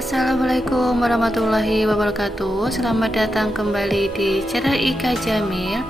Assalamualaikum warahmatullahi wabarakatuh Selamat datang kembali di channel Ika Jamil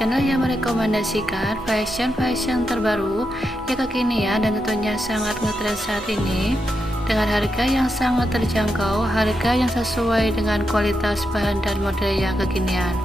Channel yang merekomendasikan fashion-fashion terbaru Yang kekinian dan tentunya sangat ngetrend saat ini Dengan harga yang sangat terjangkau Harga yang sesuai dengan kualitas bahan dan model yang kekinian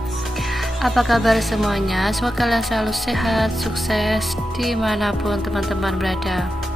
apa kabar semuanya? Semoga kalian selalu sehat, sukses di mana pun teman-teman berada.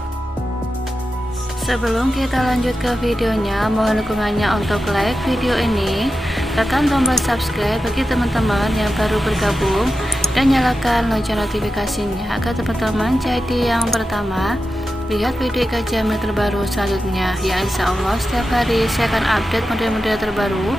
Sebelum kita lanjut ke videonya, mohon dukungannya untuk like video ini, tekan tombol subscribe bagi teman-teman yang baru bergabung, dan nyalakan lonceng notifikasinya agar teman-teman jadi yang pertama lihat video kajian terbaru selanjutnya. Ya insya Allah setiap hari saya akan update model-model terbaru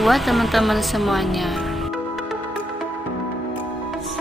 buat teman-teman semuanya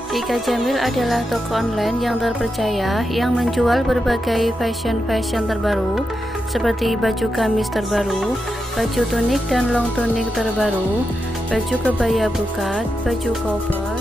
Ika Jamil adalah toko online yang terpercaya yang menjual berbagai fashion-fashion terbaru seperti baju gamis terbaru, baju tunik dan long tunik terbaru, baju kebaya bukat, baju cover,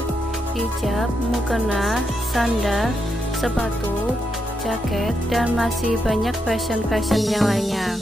hijab, mukena, sandal, sepatu, jaket, dan masih banyak fashion-fashion yang lainnya.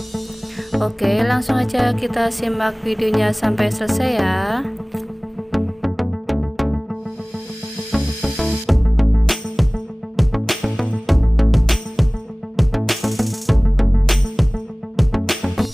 Oke, langsung aja kita simak videonya sampai selesai ya.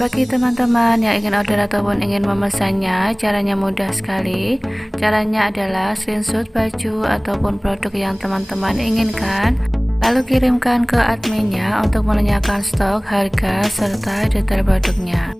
Bagi teman-teman yang ingin order ataupun ingin memesannya, caranya mudah sekali. Caranya adalah screenshot baju ataupun produk yang teman-teman inginkan, lalu kirimkan ke adminnya untuk menanyakan stok, harga, serta detail produknya.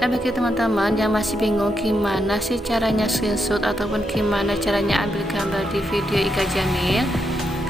Dan bagi teman-teman yang masih bingung gimana sih caranya screenshot ataupun gimana caranya ambil gambar di video Ika Jamil,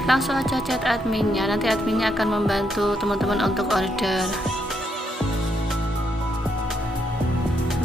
langsung aja chat adminnya, nanti adminnya akan membantu teman-teman untuk order.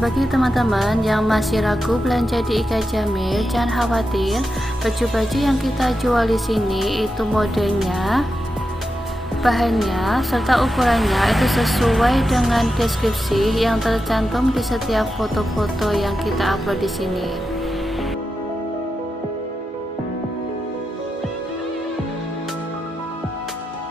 Bagi teman-teman yang masih ragu belanja di Ika Jamil, jangan khawatir. Baju-baju yang kita jual di sini itu modelnya, bahannya, serta ukurannya itu sesuai dengan deskripsi yang tercantum di setiap foto-foto yang kita upload di sini.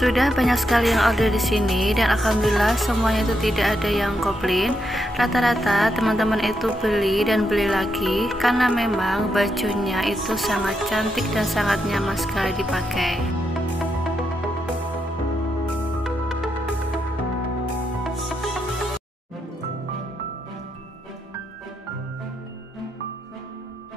Sudah banyak sekali yang order di sini dan alhamdulillah semuanya itu tidak ada yang komplain. Rata-rata teman-teman itu beli dan beli lagi karena memang bajunya itu sangat cantik dan sangat nyaman sekali dipakai.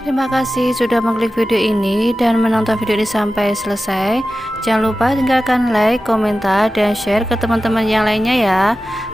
Terima kasih sudah mengklik video ini dan menonton video ini sampai selesai. Jangan lupa tinggalkan like, komentar, dan share ke teman-teman yang lainnya ya,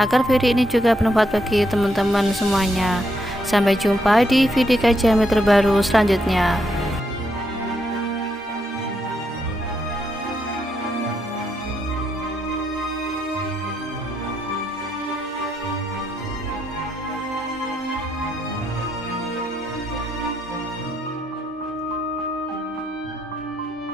agar video ini juga bermanfaat bagi teman-teman semuanya. Sampai jumpa di video kajian terbaru selanjutnya.